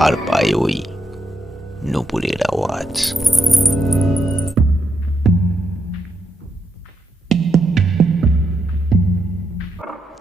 আর পায় ওই নুপুরের আওয়াজ।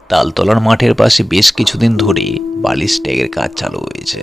তালতলার মাঠের পাশে বেশ কিছুদিন ধরে বালি স্ট্যাগের কাজ চালু হয়েছে।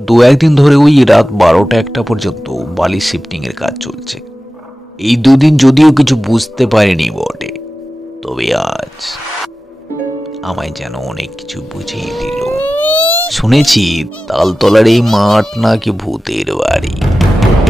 দু একদিন ধরে ওই রাত বারোটা একটা পর্যন্ত বালি শিফটিং এর কাজ চলছে। এই দুদিন যদিও কিছু বুঝতে পারিনি বটে, তবে আজ আমায় যেন অনেক কিছু বুঝিয়ে দিল। শুনেছি তালতলার এই মাঠ নাকি ভূতের বাড়ি।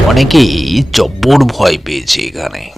অনেকেই জব্বর ভয় পেয়েছে এখানে।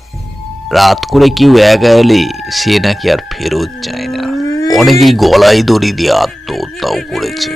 রাত করে কেউ একা এলে সে নাকি আর ফেরত যায় না। অনেকেই গলায় দড়ি দিয়ে আত্মহত্যাও করেছে।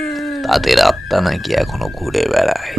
তাদের আত্মা নাকি এখনও ঘুরে বেড়ায়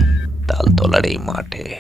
তালতলার এই মাঠে।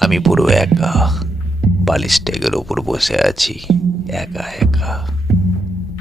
আমি পুরো একা, বালিশ ট্যাগের ওপর বসে আছি, একা একা।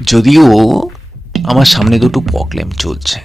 যদিও আমার সামনে দুটো পকলেম চলছে।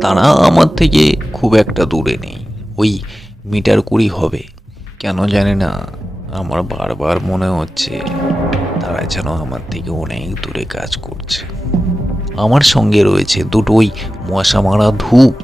তারা আমার থেকে খুব একটা দূরে নেই। ওই মিটার কুড়ি হবে। কেন জানি না, আমার বারবার মনে হচ্ছে তারা যেন আমার থেকে অনেক দূরে কাজ করছে। আমার সঙ্গে রয়েছে দুটো ওই মশা মারা ধূপ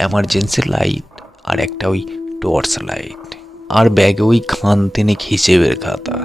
এমার্জেন্সি লাইট আর একটা ওই টর্চ লাইট আর ব্যাগে ওই খান তিনেক হিসেবের খাতা।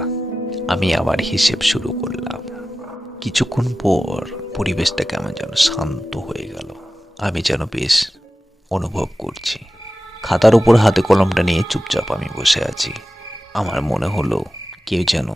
আমি আবার হিসেব শুরু করলাম। কিছুক্ষণ পর পরিবেশটা কেমন যেন শান্ত হয়ে গেল। আমি যেন বেশ অনুভব করছি। খাতার উপর হাতে কলমটা নিয়ে চুপচাপ আমি বসে আছি। আমার মনে হলো কেউ যেন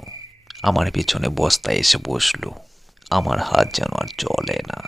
আমার পেছনে বস্তায় এসে বসল। আমার হাত যেন আর চলে না।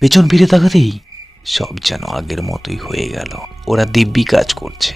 পেছন ফিরে তাকাতেই সব যেন আগের মতোই হয়ে গেল। ওরা দিব্যি কাজ করছে।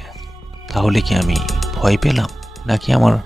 তাহলে কি আমি ভয় পেলাম? নাকি আমার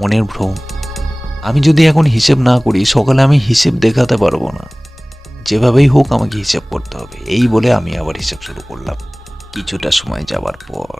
মনের ভ্রম আমি যদি এখন হিসেব না করি, সকালে আমি হিসেব দেখাতে পারব না। যেভাবেই হোক আমাকে হিসেব করতে হবে। এই বলে আমি আবার হিসেব শুরু করলাম। কিছুটা সময় যাওয়ার পর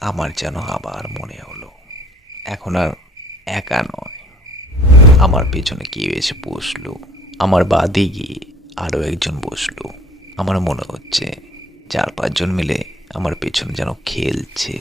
আমার যেন আবার মনে হলো, এখন আর একা নয়। আমার পেছনে কেউ এসে বসল, আমার বাদে গিয়ে আরও একজন বসল। আমার মনে হচ্ছে চার পাঁচজন মিলে আমার পেছনে যেন খেলছে।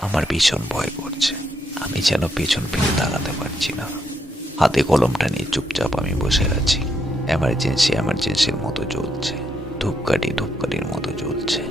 আমার ভীষণ ভয় করছে। আমি যেন পেছন ফিরে দাঁড়াতে পারছি না। হাতে কলমটা নিয়ে চুপচাপ আমি বসে আছি। এমার্জেন্সি এমার্জেন্সির মতো চলছে। ধূপকাঠি, ধূপকাঠির মতো চলছে।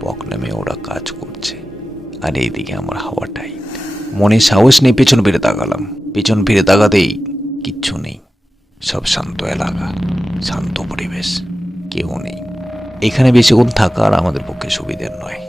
পক নামে ওরা কাজ করছে। আর এইদিকে আমার হাওয়া টাইট মনে সাহস নেই পেছন ফিরে তাকালাম। পেছন ফিরে তাকাতেই কিচ্ছু নেই। সব শান্ত এলাকা, শান্ত পরিবেশ। কেউ নেই। এখানে বেশিক্ষণ থাকা আর আমাদের পক্ষে সুবিধের নয়।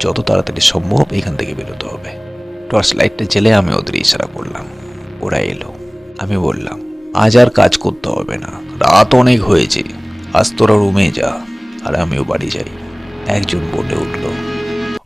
যত তাড়াতাড়ি সম্ভব এখান থেকে বেরোতে হবে। টর্চ লাইটটা জেলে আমি ওদের ইশারা করলাম। ওরা এলো। আমি বললাম, আজ আর কাজ করতে হবে না। রাত অনেক হয়েছে। আজ তোরা রুমে যা, আর আমিও বাড়ি যাই। একজন বলে উঠল,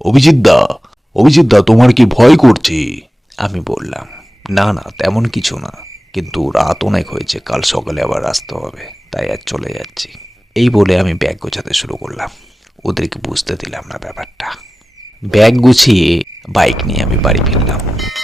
অভিজিৎ দা অভিজিৎ দা, তোমার কি ভয় করছে? আমি বললাম, না না, তেমন কিছু না। কিন্তু রাত অনেক হয়েছে, কাল সকালে আবার আসতে হবে, তাই আর চলে যাচ্ছি। এই বলে আমি ব্যাগ গোছাতে শুরু করলাম। ওদেরকে বুঝতে দিলাম না ব্যাপারটা। ব্যাগ গুছিয়ে বাইক নিয়ে আমি বাড়ি ফিরলাম।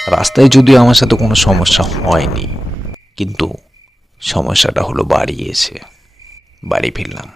রাস্তায় যদিও আমার সাথে কোনো সমস্যা হয়নি কিন্তু সমস্যাটা হলো বাড়ি এসে। বাড়ি ফিরলাম।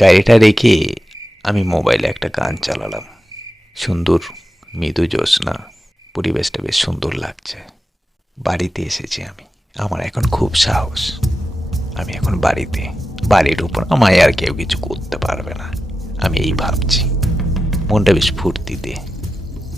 গাড়িটা রেখে আমি মোবাইলে একটা গান চালালাম। সুন্দর, মৃদু জ্যোৎস্না, পরিবেশটা বেশ সুন্দর লাগছে। বাড়িতে এসেছি আমি। আমার এখন খুব সাহস। আমি এখন বাড়িতে, বাড়ির উপর আমায় আর কেউ কিছু করতে পারবে না। আমি এই ভাবছি। মনটা বেশ ফুর্তিতে।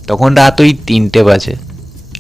তখন রাত ওই তিনটে বাজে।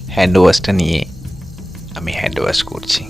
হ্যান্ড ওয়াশটা নিয়ে আমি হ্যান্ড ওয়াশ করছি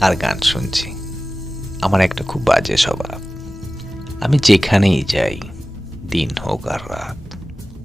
আর গান শুনছি। আমার একটা খুব বাজে স্বভাব। আমি যেখানেই যাই, দিন হোক আর রাত,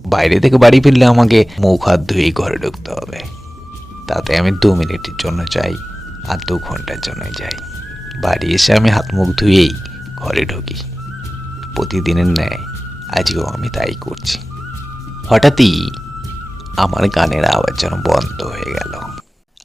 বাইরে থেকে বাড়ি ফিরলে আমাকে মুখ হাত ধুয়েই ঘরে ঢুকতে হবে। তাতে আমি দু মিনিটের জন্য যাই আর দু ঘণ্টার জন্য যাই। বাড়ি এসে আমি হাত মুখ ধুয়েই ঘরে ঢুকি। প্রতিদিনের ন্যায় আজকেও আমি তাই করছি। হঠাৎই আমার গানের আওয়াজ যেন বন্ধ হয়ে গেল।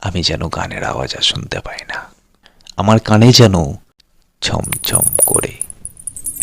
আমি যেন গানের আওয়াজ আর শুনতে পাই না। আমার কানে যেন ছমছম করে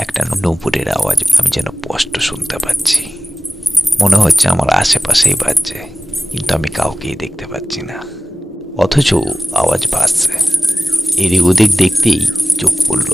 একটা নূপুরের আওয়াজ আমি যেন স্পষ্ট শুনতে পাচ্ছি। মনে হচ্ছে আমার আশেপাশেই বাজছে, কিন্তু আমি কাউকেই দেখতে পাচ্ছি না। অথচ আওয়াজ বাজছে। এদিক ওদিক দেখতেই চোখ পড়ল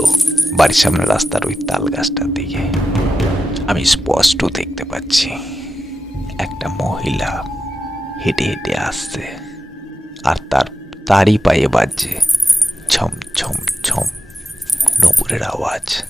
বাড়ির সামনে রাস্তার ওই তাল গাছটার দিকে। আমি স্পষ্ট দেখতে পাচ্ছি, একটা মহিলা হেঁটে হেঁটে আসছে। আর তার তারই পায়ে বাজছে ছম ছম ছম নপুরের আওয়াজ।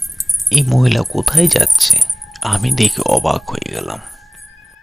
এই মহিলা কোথায় যাচ্ছে? আমি দেখে অবাক হয়ে গেলাম।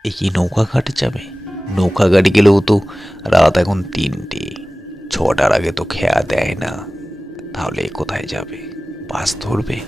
এ কি নৌকা ঘাটে যাবে? নৌকা গাড়ি গেলেও তো রাত এখন তিনটে। ছটার আগে তো খেয়া দেয় না। তাহলে কোথায় যাবে? বাস ধরবে?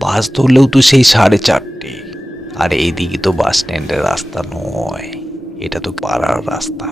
বাস ধরলেও তো সেই সাড়ে চারটে। আর এইদিকে তো বাস স্ট্যান্ডের রাস্তা নয়। এটা তো পাড়ার রাস্তা।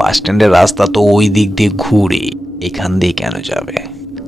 বাস স্ট্যান্ডের রাস্তা তো ওই দিক দিয়ে ঘুরে এখান দিয়ে কেন যাবে?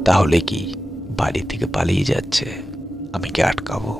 তাহলে কি বাড়ি থেকে পালিয়ে যাচ্ছে? আমি কি আটকাবো?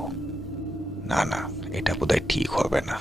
না না, এটা বোধহয় ঠিক হবে না।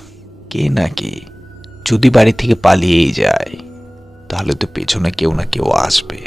কে না কে? যদি বাড়ি থেকে পালিয়েই যায়, তাহলে তো পেছনে কেউ না কেউ আসবে।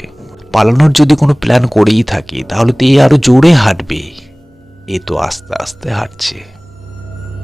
পালানোর যদি কোনো প্ল্যান করেই থাকি, তাহলে তো এ আরও জোরে হাঁটবে। এ তো আস্তে আস্তে হাঁটছে।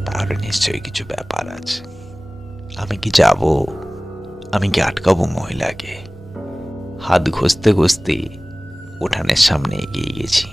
তাহলে নিশ্চয়ই কিছু ব্যাপার আছে। আমি কি যাব? আমি কি আটকাবো মহিলাকে? হাত ঘষতে ঘষতে উঠানের সামনে এগিয়ে গেছি।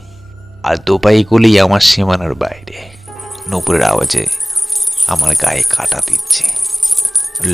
আর দোপাই গুলি আমার সীমানার বাইরে। নপুরের আওয়াজে আমার গায়ে কাটা দিচ্ছে।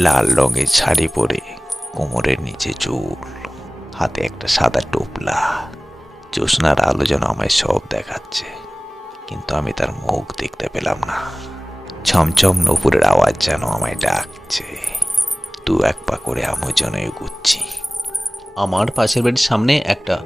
লাল রঙের শাড়ি পরে কোমরের নিচে চুল, হাতে একটা সাদা টোপলা। জ্যোৎস্নার আলো যেন আমায় সব দেখাচ্ছে, কিন্তু আমি তার মুখ দেখতে পেলাম না। ছমছম নপুরের আওয়াজ যেন আমায় ডাকছে। দু এক পা করে আমি যেন এগুচ্ছি। আমার পাশের বাড়ির সামনে একটা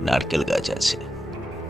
নারকেল গাছ আছে।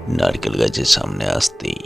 নারকেল গাছের সামনে আসতেই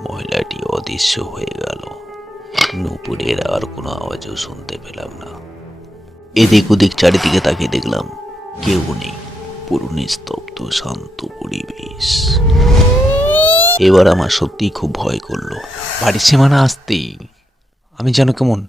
মহিলাটি অদৃশ্য হয়ে গেল। নুপুরের আর কোনো আওয়াজও শুনতে পেলাম না। এদিক ওদিক চারিদিকে তাকিয়ে দেখলাম কেউ নেই। পুরো নিস্তব্ধ, শান্ত পরিবেশ। এবার আমার সত্যিই খুব ভয় করল। বাড়ির সীমানা আসতেই আমি যেন কেমন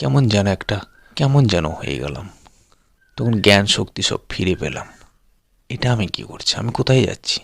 কেমন যেন একটা, কেমন যেন হয়ে গেলাম। তখন জ্ঞান শক্তি সব ফিরে পেলাম। এটা আমি কি করছি? আমি কোথায় যাচ্ছি?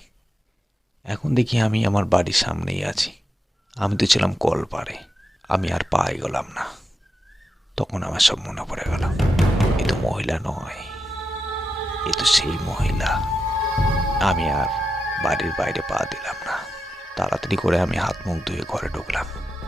এখন দেখি আমি আমার বাড়ির সামনেই আছি। আমি তো ছিলাম কল পারে আমি আর পাই গেলাম না। তখন আমার সব মনে পড়ে গেল, এ তো মহিলা নয়, এ তো সেই মহিলা। আমি আর বাড়ির বাইরে পা দিলাম না। তাড়াতাড়ি করে আমি হাত মুখ ধুয়ে ঘরে ঢুকলাম।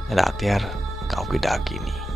রাতে আর কাউকে ডাকিনি।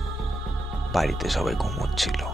বাড়িতে সবাই ঘুমোচ্ছিল।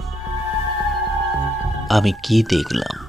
আমি কি দেখলাম?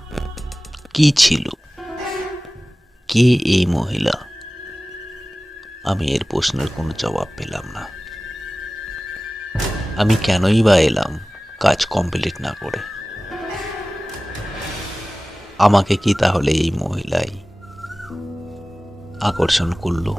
কি ছিল? কে এই মহিলা? আমি এর প্রশ্নের কোনো জবাব পেলাম না। আমি কেনই বা এলাম কাজ কমপ্লিট না করে? আমাকে কি তাহলে এই মহিলাই আকর্ষণ করল?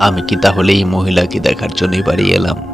আমি কি তাহলে এই মহিলাকে দেখার জন্যই বাড়ি এলাম?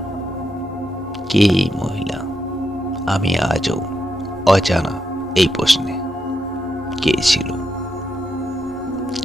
কে এই মহিলা? আমি আজও অজানা এই প্রশ্নে। কে ছিল?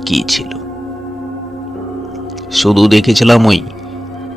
কি ছিল? শুধু দেখেছিলাম ওই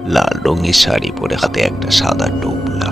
লাল রঙের শাড়ি পরে হাতে একটা সাদা টোপলা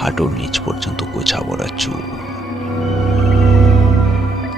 হাঁটুর নিচ পর্যন্ত গোছা ভরা চুল।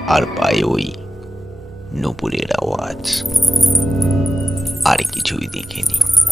আর পায়ে ওই নুপুরের আওয়াজ। আর কিছুই দেখিনি।